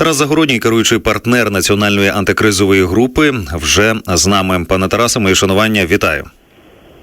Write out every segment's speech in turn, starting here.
Тарас Загородній, керуючий партнер національної антикризової групи, вже з нами. Пане Тарасе, мої шанування, вітаю.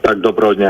Так, доброго дня.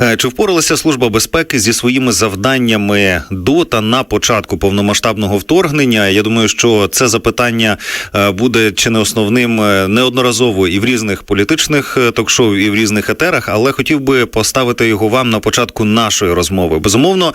Е, Чи впоралася служба безпеки зі своїми завданнями до та на початку повномасштабного вторгнення? Я думаю, що це запитання е, буде чи не основним е, неодноразово і в різних політичних ток-шоу, і в різних етерах, але хотів би поставити його вам на початку нашої розмови. Безумовно,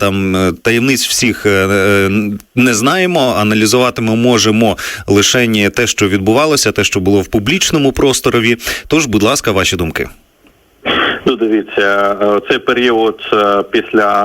там таємниць всіх не знаємо. Аналізувати ми можемо лише те, що відбувалося, те, що було в публічному просторові. Тож, будь ласка, ваші думки. Дивіться, е, цей період е, після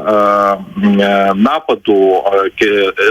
е, нападу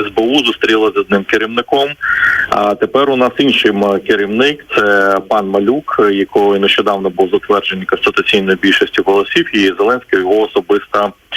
СБУ зустріла з одним керівником. А тепер у нас інший керівник це пан Малюк, якого нещодавно був затверджений конституційною більшістю голосів, і Зеленський його особисто е,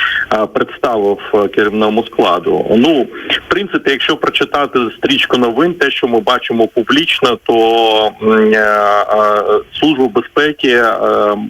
представив е, керівному складу. Ну, в принципі, якщо прочитати стрічку новин, те, що ми бачимо публічно, то е, е, служба безпеки, е,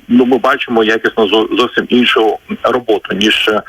ну ми бачимо якісно зовсім іншу роботу ніж е,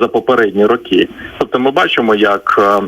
за попередні роки. Тобто, ми бачимо, як е,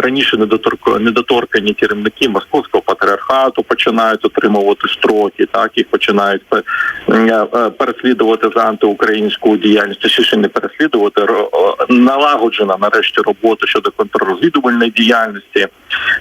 раніше недоторк- недоторкані керівники московського патріархату починають отримувати строки, так їх починають е, е, переслідувати за антиукраїнську діяльність, точніше не переслідувати ро- е, налагоджена нарешті робота щодо контррозвідувальної діяльності.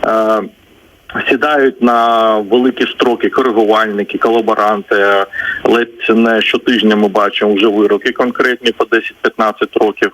Е, Сідають на великі строки коригувальники, колаборанти. Ледь не щотижня ми бачимо вже вироки конкретні по 10-15 років.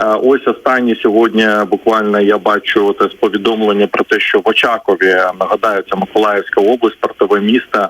Е, Ось останні сьогодні буквально я бачу те повідомлення про те, що в Очакові нагадаю, це Миколаївська область, портове місто, е,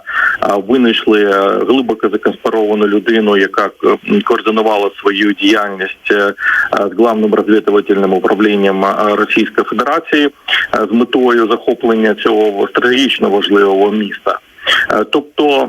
винайшли е, глибоко законспіровану людину, яка е, координувала свою діяльність е, з главним розвідувальним управлінням е, Російської Федерації е, з метою захоплення цього стратегічно важливого міста. Е, Тобто.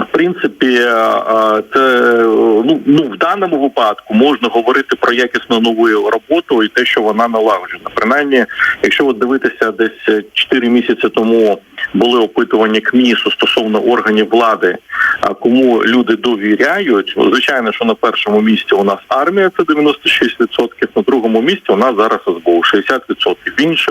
В принципі, е, е, це е, ну ну в даному випадку можна говорити про якісну нову роботу і те, що вона налагоджена. Принаймні, якщо от дивитися, десь 4 місяці тому були опитування КМІСу стосовно органів влади, а кому люди довіряють. Звичайно, що на першому місці у нас армія це 96%, на другому місці у нас зараз СБУ 60%. Інші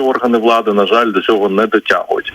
органи влади, на жаль, до цього не дотягують.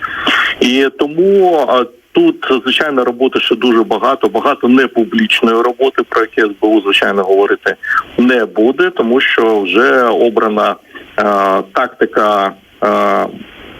І тому Тут звичайно роботи ще дуже багато, багато непублічної роботи, про яке СБУ звичайно говорити не буде, тому що вже обрана е, тактика. Е,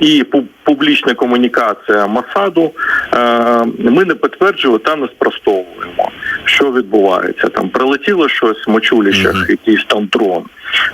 і публічна комунікація Масаду е, ми не підтверджуємо та не спростовуємо, що відбувається. Там прилетіло щось в мочулищах, якийсь там дрон.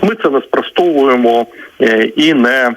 Ми це не спростовуємо е, і не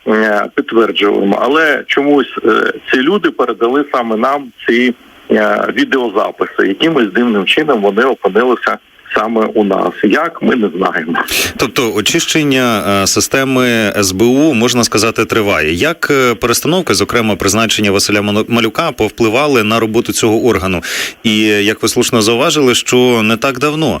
підтверджуємо. Але чомусь е, ці люди передали саме нам ці е, відеозаписи, якимось дивним чином вони опинилися саме у нас. Як ми не знаємо. Тобто очищення е, системи СБУ можна сказати триває. Як е, перестановки, зокрема призначення Василя Малюка, повпливали на роботу цього органу? І е, як ви слушно зауважили, що не так давно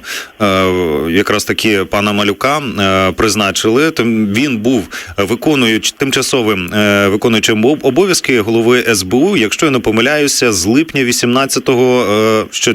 якраз таки пана Малюка призначили. Він був виконуючи тимчасовим виконуючим обов'язки голови СБУ, якщо я не помиляюся, з липня 18-го, е, що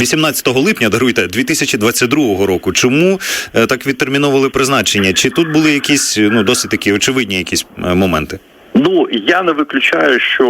18 липня, даруйте, 2022 року. Чому е, так відтерміновували призначення? Чи тут були якісь ну досить такі очевидні якісь е, моменти? Ну я не виключаю, що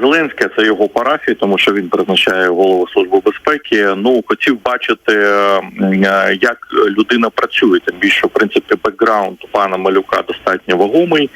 Зеленський це його парафія, тому що він призначає голову служби безпеки. Ну хотів бачити, е, як людина працює. Тим більше в принципі бекграунд пана Малюка достатньо вагомий.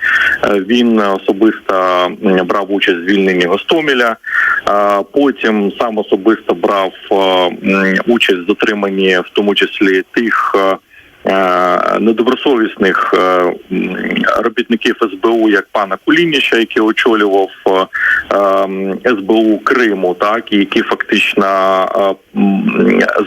Е, Він особисто брав участь в звільненні Гостомеля. Е, Потім сам особисто брав участь в затриманні, в тому числі тих. Е, недобросовісних е, робітників СБУ, як пана Кулініча, який очолював е, СБУ Криму, так і який фактично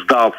здав,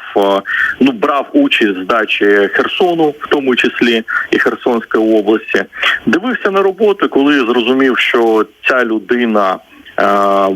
ну брав участь в здачі Херсону, в тому числі і Херсонської області. Дивився на роботу, коли зрозумів, що ця людина. Е, е,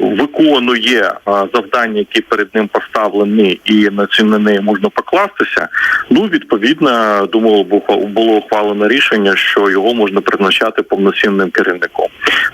виконує е, завдання, які перед ним поставлені, і на ці на неї можна покластися. Ну відповідно, думаю, бу- було ухвалено рішення, що його можна призначати повноцінним керівником.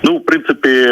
Ну, в принципі,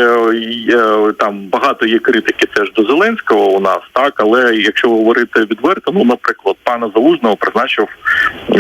там багато є критики теж до Зеленського у нас, так але якщо говорити відверто, ну наприклад, пана Залужного призначив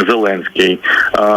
Зеленський. Е,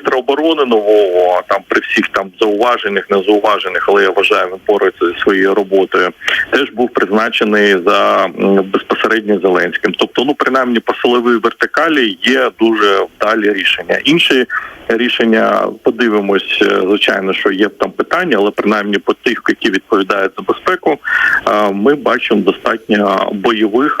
закони нового, там при всіх там зауважених, незауважених, але я вважаю, він порується зі своєю роботою. Теж був призначений за безпосередньо Зеленським. Тобто, ну принаймні по силовій вертикалі є дуже вдалі рішення. Інші рішення подивимось, е, звичайно, що є там питання, але принаймні по тих, які відповідають за безпеку, е, ми бачимо достатньо бойових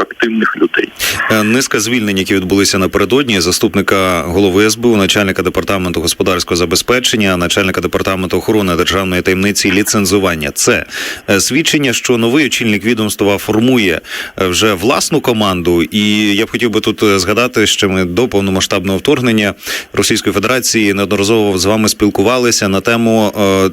активних людей. Е, Низка звільнень, які відбулися напередодні, заступника голови СБУ, начальника департаменту господарського забезпечення, начальника департаменту охорони державної таємниці і ліцензування. Це е, свідчення, що новий очільник відомства формує вже власну команду. І я б хотів би тут згадати, що ми до повномасштабного вторгнення Російської Федерації неодноразово з вами спілкувалися на тему е,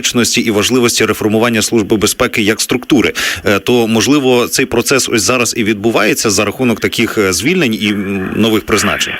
доречності і важливості реформування служби безпеки як структури. Е, То можливо цей процес ось зараз і відбувається за рахунок таких е, звільнень і нових призначень.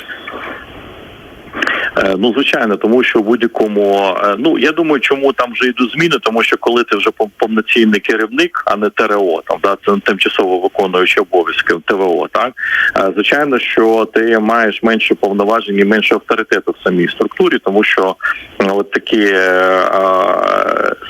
Е, Ну, звичайно, тому що в будь-якому е, ну я думаю, чому там вже йдуть зміни, тому що коли ти вже повноцінний керівник, а не ТРО, там да це тимчасово виконуючи обов'язки ТВО, так? Е, звичайно, що ти маєш менше повноважень і менше авторитету в самій структурі, тому що от такі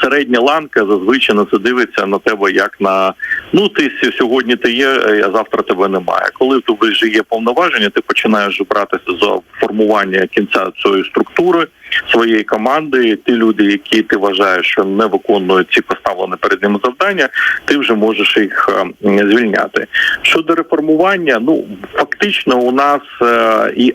середня ланка зазвичай на це дивиться на тебе як на ну ти сьогодні ти є, е, а завтра тебе немає. Коли в тебе вже є повноваження, ти починаєш братися за формування кінця цієї структури своєї команди. Ті люди, які ти вважаєш, що не виконують ці поставлені перед ними завдання, ти вже можеш їх е, звільняти. Щодо реформування, ну фактично у нас е, і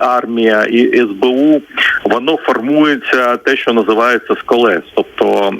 армія, і СБУ воно формується те, що називається з колес. Тобто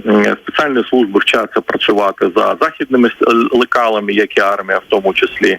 спеціальні служби вчаться працювати за західними лекалами, як і армія, в тому числі,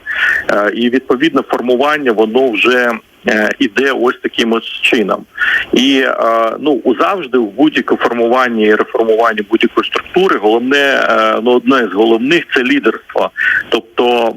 Е, і відповідне формування воно вже. Е, Іде ось таким ось чином, і е, ну завжди в будь-якому формуванні і реформуванні будь-якої структури, головне е, ну одне з головних це лідерство, тобто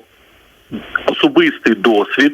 особистий досвід,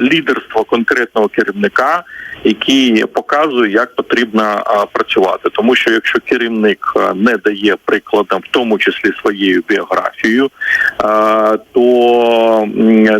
лідерство конкретного керівника, який показує, як потрібно працювати. Тому що якщо керівник не дає прикладом, в тому числі своєю біографією, то,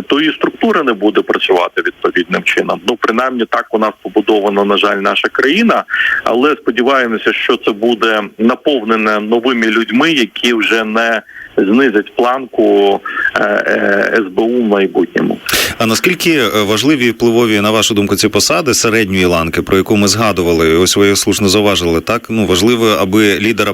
то і структура не буде працювати відповідним чином. Ну принаймні так у нас побудована, на жаль, наша країна, але сподіваємося, що це буде наповнене новими людьми, які вже не знизять планку е, е, СБУ в майбутньому. А наскільки е, важливі і впливові на вашу думку ці посади середньої ланки, про яку ми згадували, ось ви слушно заважили, так ну важливо, аби лідера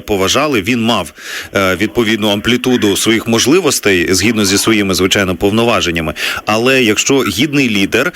поважали. Він мав відповідну амплітуду своїх можливостей згідно зі своїми звичайно повноваженнями. Але якщо гідний лідер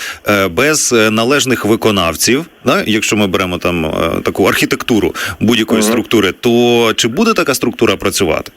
без належних виконавців, да, якщо ми беремо там таку архітектуру будь-якої Мгм. структури, то чи буде така структура працювати?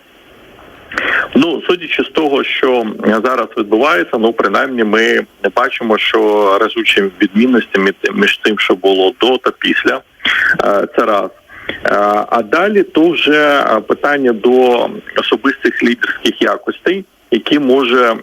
Ну, судячи з того, що зараз відбувається, ну принаймні ми не бачимо, що разючі відмінності між- тим, що було до та після. Е, Це раз. Е, А далі то вже е, питання до особистих лідерських якостей. Які може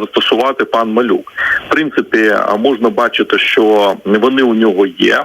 застосувати пан Малюк, в принципі, можна бачити, що вони у нього є.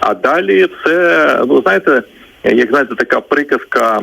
А далі це ну знаєте, як знаєте, така приказка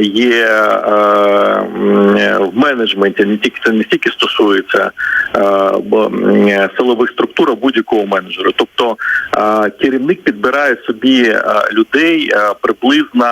є е, в менеджменті, не тільки це не тільки стосується е, силових структур, а будь-якого менеджера. Тобто е, керівник підбирає собі людей приблизно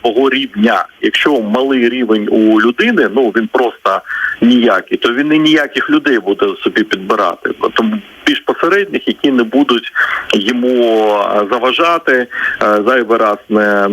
свого рівня. Якщо малий рівень у людини, ну він просто ніякий, то він і ніяких людей буде собі підбирати. Тому більш посередніх, які не будуть йому заважати, зайвий раз не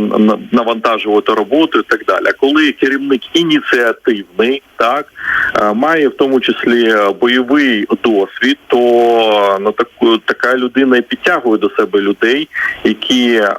навантажувати роботу так далі. Коли керівник ініціативний, так е, має в тому числі е, бойовий досвід, то ну, таку така людина і підтягує до себе людей, які е,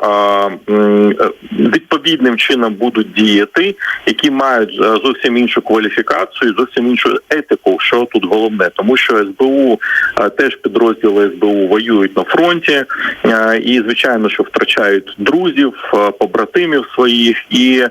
е, відповідним чином будуть діяти, які мають е, зовсім іншу кваліфікацію, зовсім іншу етику, що тут головне, тому що СБУ е, теж підрозділи СБУ воюють на фронті, е, і звичайно, що втрачають друзів, е, побратимів своїх і.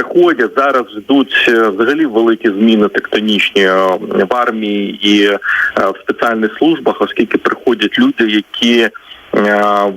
Приходять зараз йдуть е, взагалі великі зміни тектонічні е, в армії і е, в спеціальних службах, оскільки приходять люди, які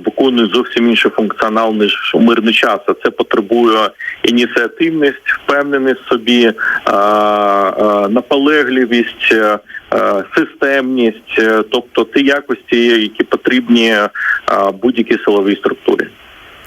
виконують зовсім інший функціонал ніж у мирний час. Це потребує ініціативність, впевненість собі, наполегливість. Системність, тобто ті якості, які потрібні будь-якій силовій структурі.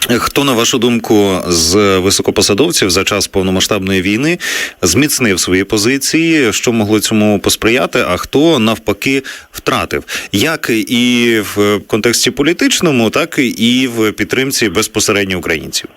Хто на вашу думку з високопосадовців за час повномасштабної війни зміцнив свої позиції, що могло цьому посприяти? А хто навпаки втратив, як і в контексті політичному, так і в підтримці безпосередньо українців?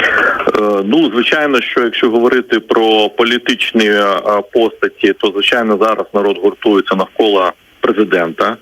Е, Ну, звичайно, що якщо говорити про політичні е, постаті, то звичайно зараз народ гуртується навколо президента.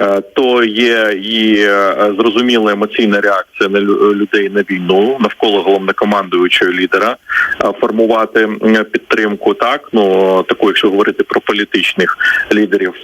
Е, То є і е, зрозуміла емоційна реакція на лю- людей на війну навколо головнокомандуючого лідера е, формувати підтримку. Так ну таку, якщо говорити про політичних лідерів,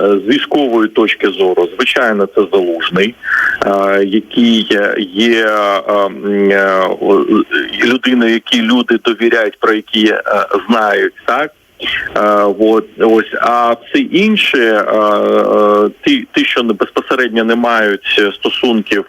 з військової точки зору, звичайно, це залужний, який є людиною, якій люди довіряють, про які знають, так. Е, от ось, а всі інші, е, е, ті, ті, що безпосередньо не мають стосунків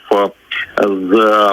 з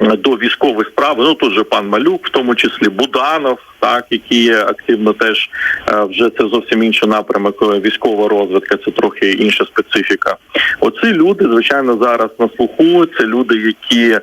до військових справ, ну тут же пан Малюк, в тому числі Буданов, так які є активно теж е, вже це зовсім інший напрямок е, військова розвідка, це трохи інша специфіка. Оці люди, звичайно, зараз на слуху. Це люди, які е,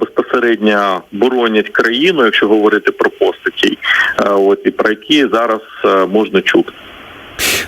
безпосередньо боронять країну, якщо говорити про постаті, от і про які зараз можна чути.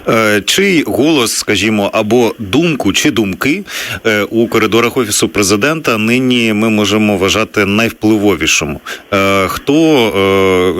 Е, Чий голос, скажімо, або думку чи думки е, у коридорах офісу президента нині ми можемо вважати найвпливовішому? Е, Хто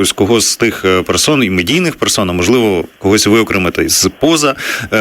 з кого з тих персон і медійних персон, а можливо, когось виокремити з поза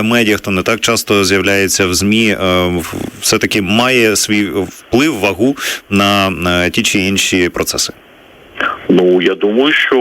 медіа, хто не так часто з'являється в змі, все таки має свій вплив, вагу на ті чи інші процеси? Ну я думаю, що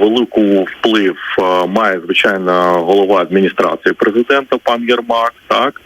велику вплив е, має звичайно голова адміністрації президента пан Єрмак. Так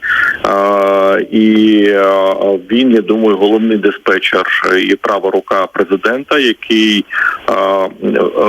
Е, і е, він, я думаю, головний диспетчер і права рука президента, який е, е,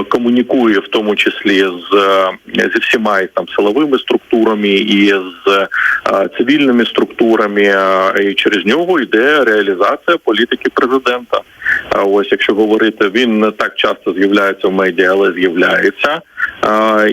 комунікує в тому числі з е, зі всіма там силовими структурами і з е, цивільними структурами, е, і через нього йде реалізація політики президента. Ось якщо говорити, він не так часто з'являється в медіа, але з'являється.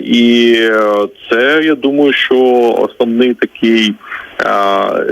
І е, це я думаю, що основний такий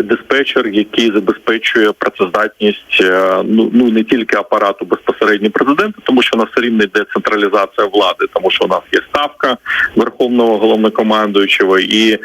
диспетчер, який забезпечує працездатність е, ну ну не тільки апарату безпосередньо президента, тому що у нас все рівно йде централізація влади, тому що у нас є ставка верховного головнокомандуючого, і е,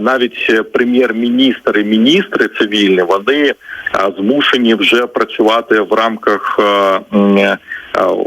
навіть прем'єр-міністр і міністри цивільні вони змушені вже працювати в рамках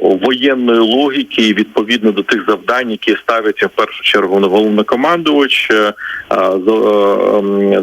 воєнної логіки і відповідно до тих завдань, які ставиться в першу чергу на головнокомандувач, е, е,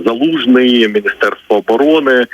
залужний, міністерство оборони, е,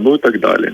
ну і так далі.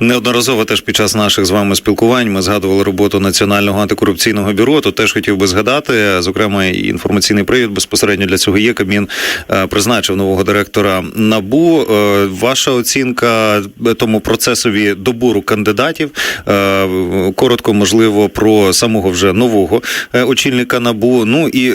Неодноразово теж під час наших з вами спілкувань ми згадували роботу Національного антикорупційного бюро. Тут теж хотів би згадати, зокрема, інформаційний привід безпосередньо для цього є. Кабмін е, призначив нового директора набу. Е, Ваша оцінка тому процесові добору кандидатів. Е, Коротко, можливо, про самого вже нового очільника набу. Ну і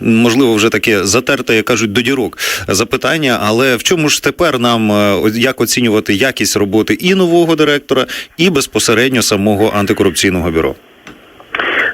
можливо, вже таке затерте, як кажуть, до дірок запитання. Але в чому ж тепер нам як оцінювати якість роботи і нового директора, і безпосередньо самого антикорупційного бюро?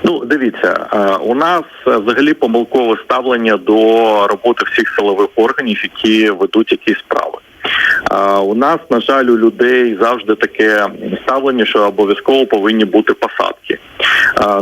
Ну, дивіться, е, у нас е, взагалі помилкове ставлення до роботи всіх силових органів, які ведуть якісь справи. У нас, на жаль, у людей завжди таке ставлення, що обов'язково повинні бути посадки.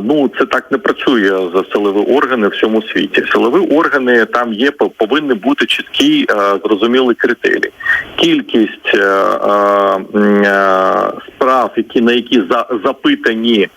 Ну, це так не працює за силові органи в всьому світі. Силові органи там є повинні бути чіткі, е, зрозумілі критерії. Кількість е, е, справ, які на які за- запитані.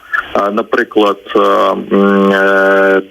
Наприклад, е, е,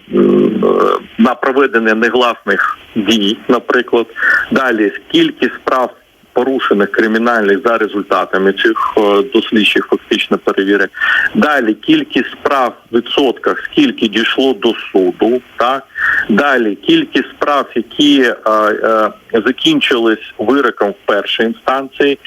на проведення негласних дій, наприклад, далі скільки справ порушених кримінальних за результатами цих е, дослідчих фактично перевірок. Далі кількість справ в відсотках, скільки дійшло до суду, так? Далі кількість справ, які е, е, закінчились вироком в першій інстанції,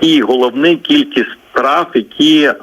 і головне кількість справ, які е,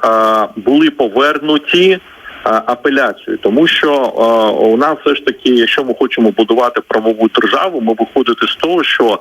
були повернуті е, апеляцію, тому що е, у нас все ж таки, якщо ми хочемо будувати правову державу, ми виходити з того, що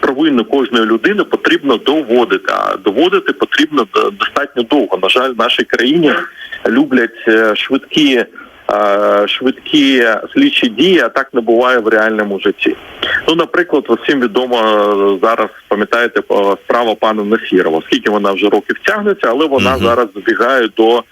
провину кожної людини потрібно доводити. А доводити потрібно до- достатньо довго. На жаль, в нашій країні люблять е, швидкі. швидкі слідчі дії, а так не буває в реальному житті. Ну, наприклад, всім відомо зараз, пам'ятаєте, е, справа пана Насірова, скільки вона вже років тягнеться, але вона Мгм. зараз добігає до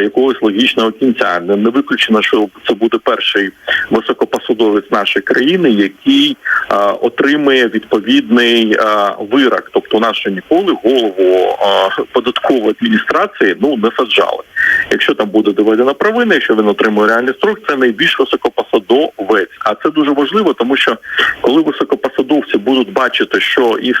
якогось логічного кінця. Не, не виключено, що це буде перший високопосадовець нашої країни, який а, отримує відповідний а, вирок. Тобто, у нас ще ніколи голову а, податкової адміністрації ну не саджали. Якщо там буде доведена провина, якщо він отримує реальний строк, це найбільш високопосадовець. А це дуже важливо, тому що коли високопосадовці будуть бачити, що їх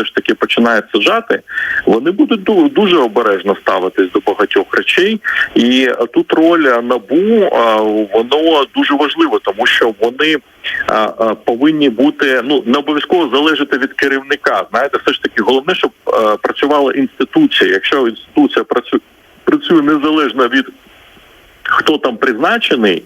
все ж таки починають саджати, вони будуть ду- дуже обережно ставитись до багатьох речей. І тут роль набу воно дуже важливо, тому що вони повинні бути ну не обов'язково залежати від керівника. Знаєте, все ж таки головне, щоб працювала інституція. Якщо інституція працює працює незалежно від хто там призначений,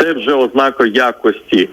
це вже ознака якості.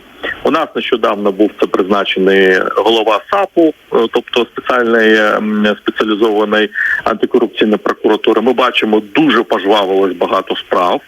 У нас нещодавно був це призначений голова САПу, е, тобто спеціальної ем, спеціалізованої антикорупційної прокуратури. Ми бачимо, дуже пожвавилось багато справ.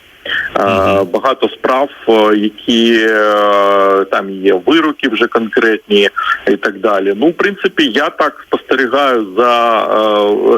Е. Багато справ, е, які е, там є вироки вже конкретні і так далі. Ну, в принципі, я так спостерігаю за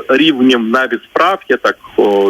рівнем навіть справ. Я так,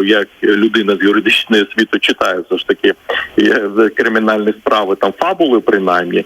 як людина з юридичної освіти, читаю все ж таки кримінальні справи, там фабули принаймні.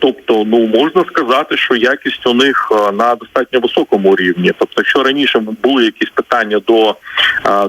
Тобто, ну можна сказати, що якість у них на достатньо високому рівні. Тобто, якщо раніше були якісь питання до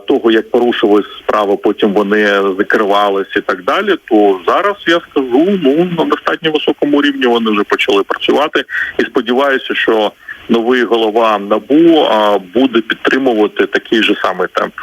того, як порушувалися справи, потім вони закривалися і так далі, то зараз я скажу, ну на достатньо високому рівні вони вже почали працювати і сподіваюся, що новий голова набу буде підтримувати такий же самий темп.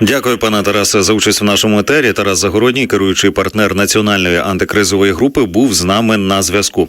Дякую, пане Тарасе, за участь в нашому етері. Тарас Загородній, керуючий партнер національної антикризової групи, був з нами на зв'язку.